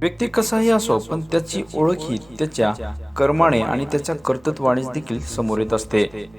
व्यक्ती कसाही असो पण त्याची ओळख ही त्याच्या कर्माने आणि त्याच्या कर्तृत्वाने देखील समोर येत असते.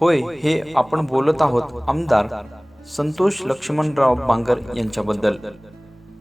होय हे आपण बोलत आहोत आमदार संतोष लक्ष्मणराव बांगर यांच्याबद्दल.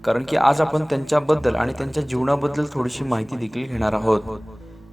कारण की आज आपण त्यांच्याबद्दल आणि त्यांच्या जीवनाबद्दल थोडीशी माहिती देखील घेणार आहोत.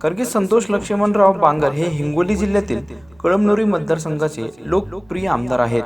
कारण की संतोष लक्ष्मणराव बांगर हे हिंगोली जिल्ह्यातील कळमनुरी मतदारसंघाचे लोकप्रिय आमदार आहेत.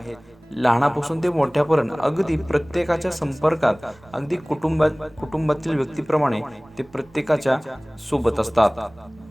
लहानापासून ते मोठ्यापर्यंत अगदी प्रत्येकाच्या संपर्कात अगदी कुटुंबात कुटुंबातील व्यक्तीप्रमाणे ते प्रत्येकाच्या सोबत असतात.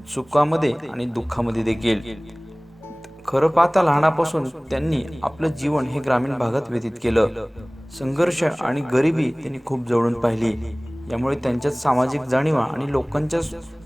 सुखामध्ये आणि दुःखामध्ये देखील. खरं पाहता लहानापासून त्यांनी आपलं जीवन हे ग्रामीण भागात व्यतीत केलं. संघर्ष आणि गरिबी त्यांनी खूप जवळून पाहिली. यामुळे त्यांच्यात सामाजिक जाणीवा आणि लोकांच्या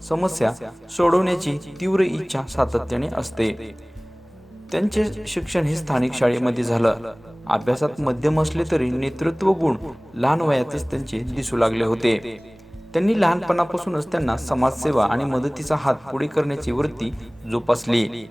समस्या सोडवण्याची तीव्र इच्छा सातत्याने असते. त्यांचे शिक्षण हे स्थानिक शाळेमध्ये झालं. अभ्यासात मध्यम असले तरी नेतृत्व गुण लहान वयातच त्यांचे दिसू लागले होते. त्यांनी लहानपणापासूनच त्यांना समाजसेवा आणि मदतीचा हात पुढे करण्याची वृत्ती जोपासली.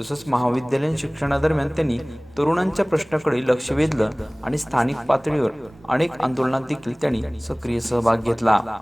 तसंच महाविद्यालयीन शिक्षणादरम्यान त्यांनी तरुणांच्या प्रश्नाकडे लक्ष वेधलं आणि स्थानिक पातळीवर अनेक आंदोलनात देखील त्यांनी सक्रिय सहभाग घेतला.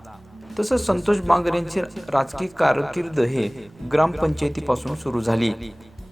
तसंच संतोष बांगर यांची राजकीय कारकीर्द हे ग्रामपंचायतीपासून सुरू झाली.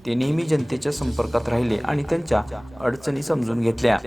ते नेहमी जनतेच्या संपर्कात राहिले आणि त्यांच्या अडचणी समजून घेतल्या.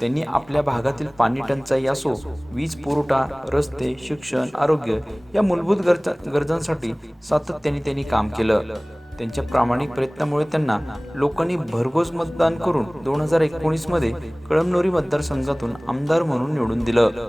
त्यांनी आपल्या भागातील पाणी टंचाई असो वीज पुरवठा रस्ते शिक्षण आरोग्य या मूलभूत गरजा गरजांसाठी सातत्याने त्यांनी काम केलं. त्यांच्या प्रामाणिक प्रयत्नामुळे त्यांना लोकांनी भरघोस मतदान करून दोन हजार एकोणीसमध्ये कळमनुरी मतदारसंघातून आमदार म्हणून निवडून दिलं.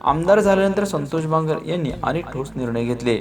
आमदार झाल्यानंतर संतोष बांगर यांनी अनेक ठोस निर्णय घेतले.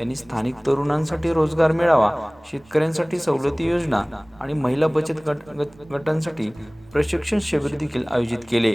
त्यांनी स्थानिक तरुणांसाठी रोजगार मिळावा शेतकऱ्यांसाठी सवलती योजना आणि महिला बचत गट गटांसाठी प्रशिक्षण शिबिर देखील आयोजित केले.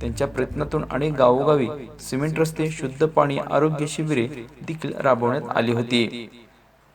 त्यांच्या प्रयत्नातून अनेक गावोगावी सिमेंट रस्ते शुद्ध पाणी आरोग्य शिबिरे देखील राबवण्यात आली होती.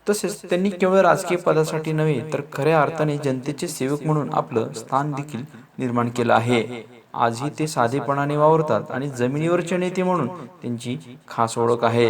तसेच त्यांनी केवळ राजकीय पदासाठी नव्हे तर खऱ्या अर्थाने जनतेचे सेवक म्हणून आपलं स्थान देखील निर्माण केलं आहे. आजही ते साधेपणाने वावरतात आणि जमिनीवरचे नेते म्हणून त्यांची खास ओळख आहे.